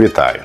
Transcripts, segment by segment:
Вітаю!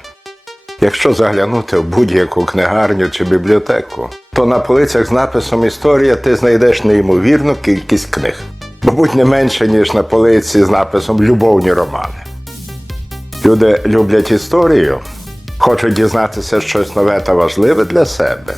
Якщо заглянути в будь-яку книгарню чи бібліотеку, то на полицях з написом Історія ти знайдеш неймовірну кількість книг. Мабуть, не менше, ніж на полиці з написом Любовні романи. Люди люблять історію, хочуть дізнатися щось нове та важливе для себе.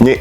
Ні,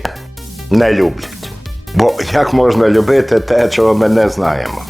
не люблять. Бо як можна любити те, чого ми не знаємо?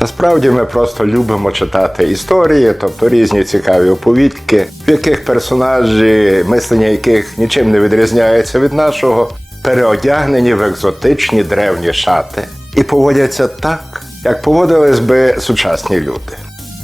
Насправді ми просто любимо читати історії, тобто різні цікаві оповідки, в яких персонажі, мислення яких нічим не відрізняється від нашого, переодягнені в екзотичні древні шати і поводяться так, як поводились би сучасні люди.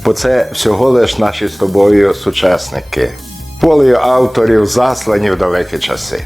Бо це всього лиш наші з тобою сучасники, волею авторів, заслані в далекі часи.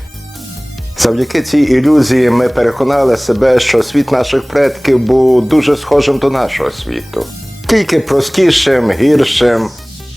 Завдяки цій ілюзії ми переконали себе, що світ наших предків був дуже схожим до нашого світу, тільки простішим, гіршим.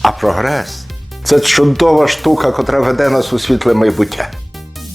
А прогрес це чудова штука, котра веде нас у світле майбуття.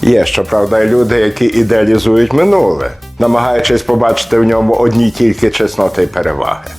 Є, щоправда, люди, які ідеалізують минуле, намагаючись побачити в ньому одні тільки чесноти й переваги.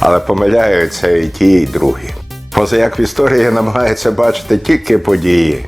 Але помиляються і ті, і другі. Поза як в історії намагаються бачити тільки події,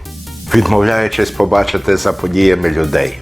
відмовляючись побачити за подіями людей.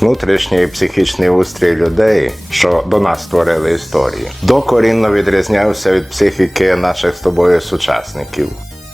Внутрішній психічний устрій людей, що до нас створили історію, докорінно відрізнявся від психіки наших з тобою сучасників.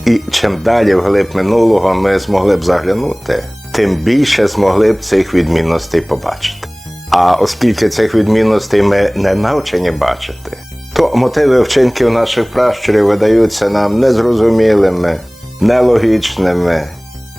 І чим далі вглиб минулого ми змогли б заглянути, тим більше змогли б цих відмінностей побачити. А оскільки цих відмінностей ми не навчені бачити, то мотиви вчинків наших пращурів видаються нам незрозумілими, нелогічними,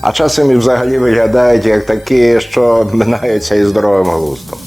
а часом і взагалі виглядають як такі, що минаються і здоровим глуздом.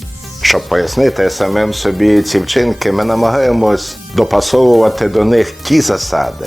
Щоб пояснити самим собі ці вчинки, ми намагаємось допасовувати до них ті засади,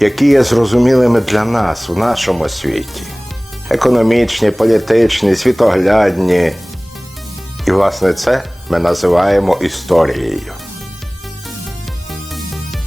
які є зрозумілими для нас у нашому світі: економічні, політичні, світоглядні. І, власне, це ми називаємо історією.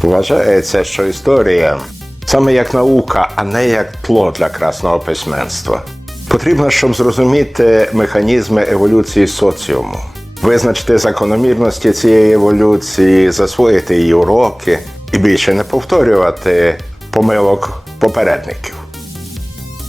Вважається, що історія саме як наука, а не як тло для красного письменства. Потрібно, щоб зрозуміти механізми еволюції соціуму, визначити закономірності цієї еволюції, засвоїти її уроки і більше не повторювати помилок попередників.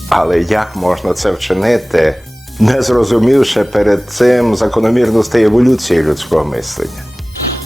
Але як можна це вчинити, не зрозумівши перед цим закономірності еволюції людського мислення?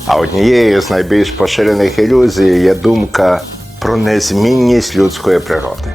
А однією з найбільш поширених ілюзій є думка про незмінність людської природи.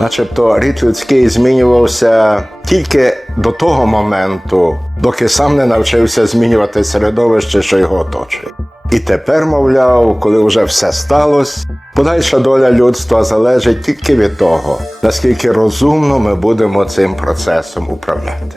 Начебто рід людський змінювався тільки до того моменту, доки сам не навчився змінювати середовище, що його оточує. І тепер, мовляв, коли вже все сталося, подальша доля людства залежить тільки від того, наскільки розумно ми будемо цим процесом управляти.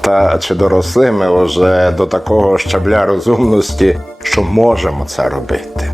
Та чи доросли ми вже до такого щабля розумності, що можемо це робити?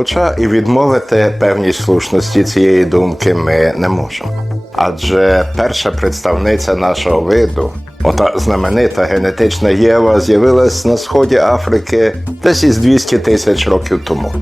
Хоча і відмовити певній слушності цієї думки ми не можемо. Адже перша представниця нашого виду, ота знаменита генетична Єва, з'явилась на сході Африки десь із 200 тисяч років тому.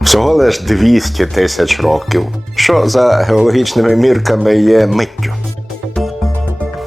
Всього лиш 200 тисяч років, що за геологічними мірками є миттю.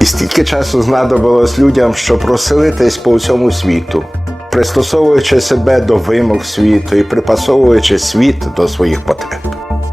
І стільки часу знадобилось людям, щоб розселитись по всьому світу, пристосовуючи себе до вимог світу і припасовуючи світ до своїх потреб.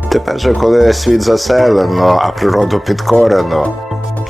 Тепер же, коли світ заселено, а природу підкорено,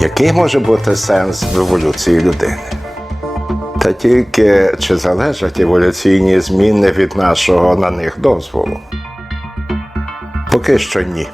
який може бути сенс в еволюції людини? Та тільки чи залежать еволюційні зміни від нашого на них дозволу? Поки що ні.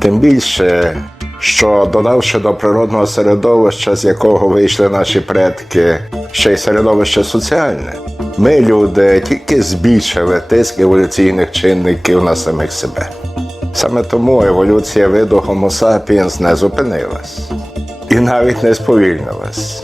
Тим більше, що додавши до природного середовища, з якого вийшли наші предки, ще й середовище соціальне, ми, люди, тільки збільшили тиск еволюційних чинників на самих себе. Саме тому еволюція виду Homo sapiens не зупинилась і навіть не сповільнилась,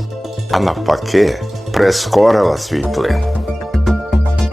а навпаки, прискорила свій плин.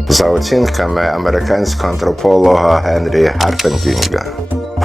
За оцінками американського антрополога Генрі Гарпентінга,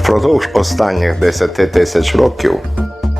впродовж останніх 10 тисяч років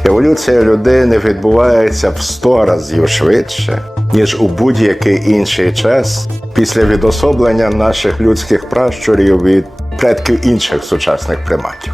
еволюція людини відбувається в 100 разів швидше, ніж у будь-який інший час після відособлення наших людських пращурів від предків інших сучасних приматів.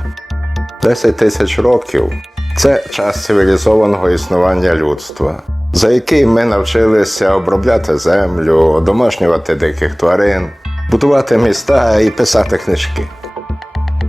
10 тисяч років це час цивілізованого існування людства, за який ми навчилися обробляти землю, домашнювати диких тварин, будувати міста і писати книжки.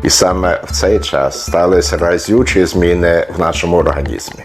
І саме в цей час сталися разючі зміни в нашому організмі.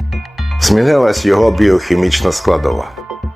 Змінилась його біохімічна складова.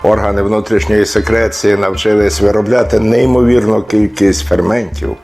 Органи внутрішньої секреції навчились виробляти неймовірну кількість ферментів,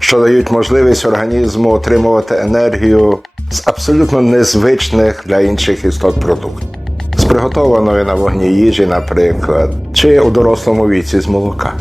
що дають можливість організму отримувати енергію з абсолютно незвичних для інших істот продуктів. З приготованої на вогні їжі, наприклад, чи у дорослому віці з молока.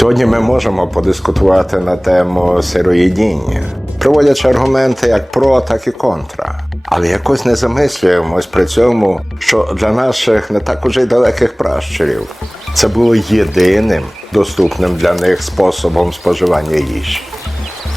Сьогодні ми можемо подискутувати на тему сироїдіння, проводячи аргументи як про, так і контра. Але якось не замислюємось при цьому, що для наших не так уже й далеких пращурів це було єдиним доступним для них способом споживання їжі.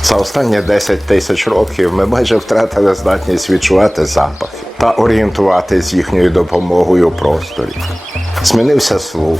За останні 10 тисяч років ми майже втратили здатність відчувати запахи та орієнтувати з їхньою допомогою у просторі. Змінився слух,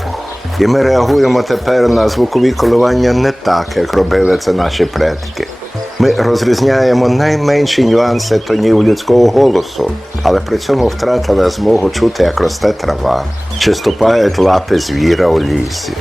і ми реагуємо тепер на звукові коливання не так, як робили це наші предки. Ми розрізняємо найменші нюанси тонів людського голосу, але при цьому втратили змогу чути, як росте трава, чи ступають лапи звіра у лісі.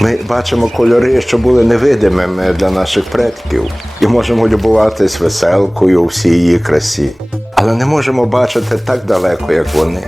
Ми бачимо кольори, що були невидимими для наших предків, і можемо любуватись веселкою у всій її красі. Але не можемо бачити так далеко, як вони.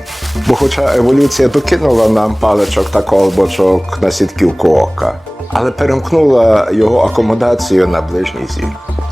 Бо хоча еволюція докинула нам паличок та колбочок на сітківку ока, але перемкнула його акомодацію на ближній зір.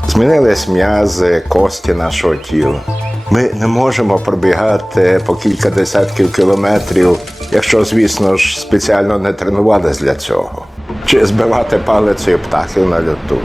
Змінились м'язи, кості нашого тіла. Ми не можемо пробігати по кілька десятків кілометрів, якщо, звісно ж, спеціально не тренувались для цього, чи збивати палицею птахів на льоту.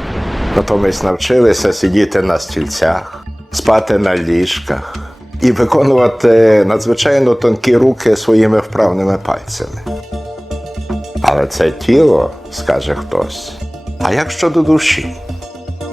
Натомість навчилися сидіти на стільцях, спати на ліжках і виконувати надзвичайно тонкі руки своїми вправними пальцями. Але це тіло, скаже хтось. А як щодо душі?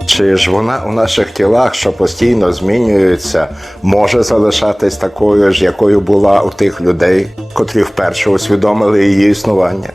Чи ж вона у наших тілах, що постійно змінюється, може залишатись такою ж, якою була у тих людей, котрі вперше усвідомили її існування?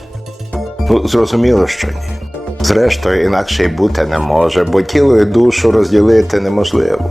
Ну, зрозуміло, що ні. Зрештою, інакше й бути не може, бо тіло і душу розділити неможливо.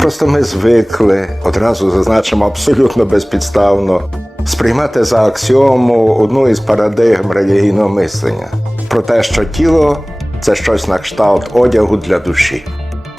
Просто ми звикли, одразу зазначимо абсолютно безпідставно, сприймати за аксіому одну із парадигм релігійного мислення про те, що тіло це щось на кшталт одягу для душі.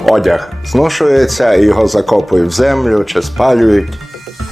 Одяг зношується його закопують в землю чи спалюють,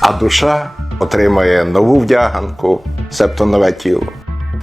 а душа отримує нову вдяганку, себто нове тіло.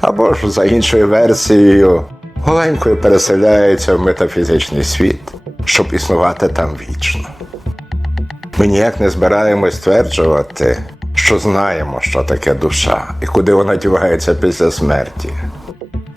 Або ж за іншою версією, голенькою переселяється в метафізичний світ, щоб існувати там вічно. Ми ніяк не збираємось стверджувати, що знаємо, що таке душа і куди вона дівається після смерті.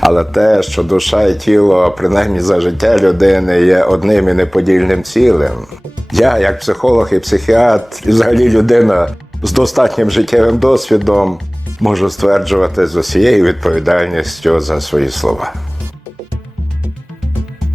Але те, що душа і тіло, принаймні за життя людини, є одним і неподільним цілим. Я, як психолог і психіатр, і взагалі людина з достатнім життєвим досвідом, можу стверджувати з усією відповідальністю за свої слова.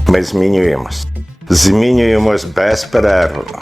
Ми змінюємось, змінюємось безперервно.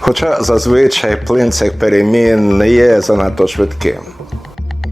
Хоча зазвичай плин цих перемін не є занадто швидким.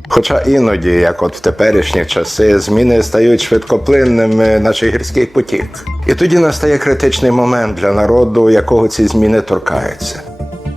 Хоча іноді, як от в теперішні часи, зміни стають швидкоплинними, наче гірський потік. І тоді настає критичний момент для народу, якого ці зміни торкаються.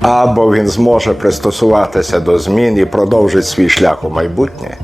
Або він зможе пристосуватися до змін і продовжить свій шлях у майбутнє,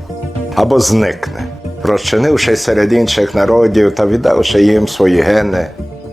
або зникне, розчинившись серед інших народів та віддавши їм свої гени,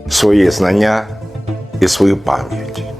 свої знання і свою пам'ять.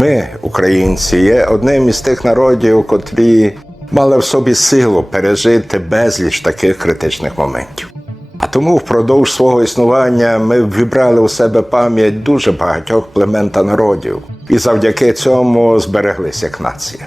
Ми, українці, є одним із тих народів, котрі мали в собі силу пережити безліч таких критичних моментів. А тому впродовж свого існування ми вібрали у себе пам'ять дуже багатьох племен та народів, і завдяки цьому збереглися як нація.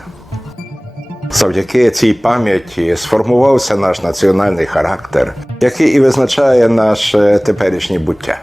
Завдяки цій пам'яті сформувався наш національний характер, який і визначає наше теперішнє буття.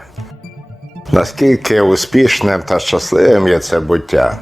Наскільки успішним та щасливим є це буття,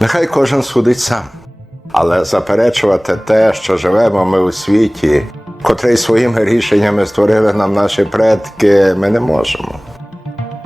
нехай кожен судить сам. Але заперечувати те, що живемо ми у світі, котрий своїми рішеннями створили нам наші предки, ми не можемо.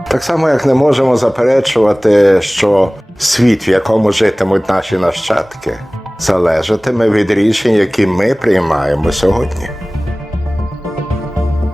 Так само, як не можемо заперечувати, що світ, в якому житимуть наші нащадки, залежатиме від рішень, які ми приймаємо сьогодні.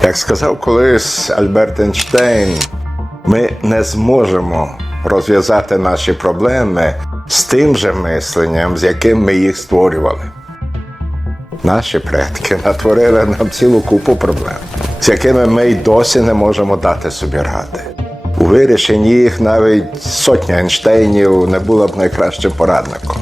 Як сказав колись Альберт Ейнштейн, ми не зможемо розв'язати наші проблеми з тим же мисленням, з яким ми їх створювали. Наші предки натворили нам цілу купу проблем, з якими ми й досі не можемо дати собі ради. У вирішенні їх навіть сотня Ейнштейнів не була б найкращим порадником.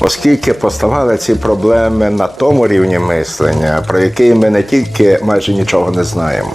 Оскільки поставали ці проблеми на тому рівні мислення, про який ми не тільки майже нічого не знаємо,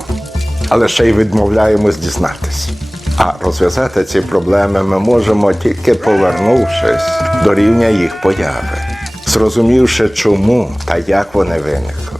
але ще й відмовляємось дізнатися. А розв'язати ці проблеми ми можемо тільки повернувшись до рівня їх появи, зрозумівши, чому та як вони виникли.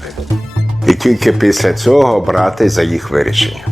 І тільки після цього брати за їх вирішення.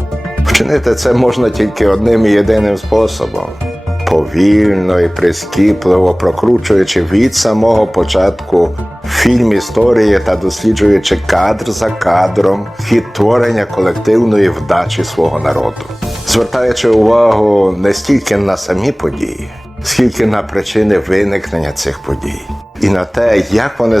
Вчинити це можна тільки одним єдиним способом повільно і прискіпливо прокручуючи від самого початку фільм історії та досліджуючи кадр за кадром хід творення колективної вдачі свого народу, звертаючи увагу не стільки на самі події, скільки на причини виникнення цих подій. І на те, як вони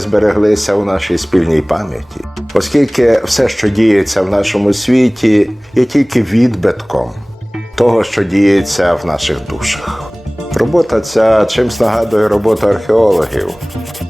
збереглися у нашій спільній пам'яті, оскільки все, що діється в нашому світі, є тільки відбитком того, що діється в наших душах. Робота ця чимсь нагадує роботу археологів,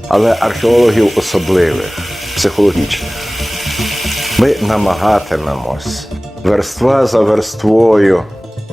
але археологів особливих, психологічних. Ми намагатимемось верства за верствою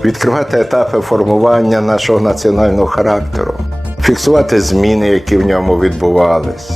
відкривати етапи формування нашого національного характеру, фіксувати зміни, які в ньому відбувались,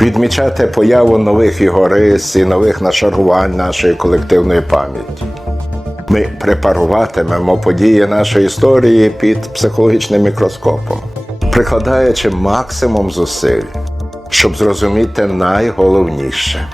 відмічати появу нових його рис і нових нашарувань нашої колективної пам'яті. Ми препаруватимемо події нашої історії під психологічним мікроскопом, прикладаючи максимум зусиль, щоб зрозуміти найголовніше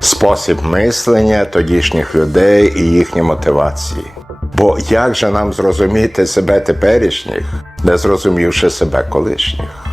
спосіб мислення тодішніх людей і їхні мотивації. Бо як же нам зрозуміти себе теперішніх, не зрозумівши себе колишніх?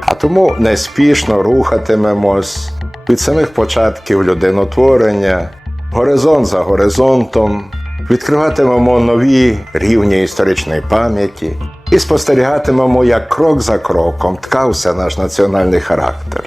А тому неспішно рухатимемось від самих початків людинотворення, горизонт за горизонтом, відкриватимемо нові рівні історичної пам'яті і спостерігатимемо, як крок за кроком ткався наш національний характер.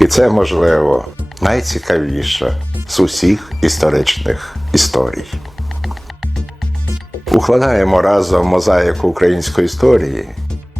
І це, можливо, найцікавіше з усіх історичних історій. Укладаємо разом мозаїку української історії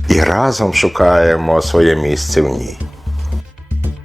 і разом шукаємо своє місце в ній.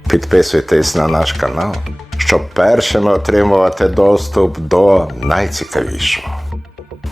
Підписуйтесь на наш канал, щоб першими отримувати доступ до найцікавішого.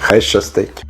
Хай щастить!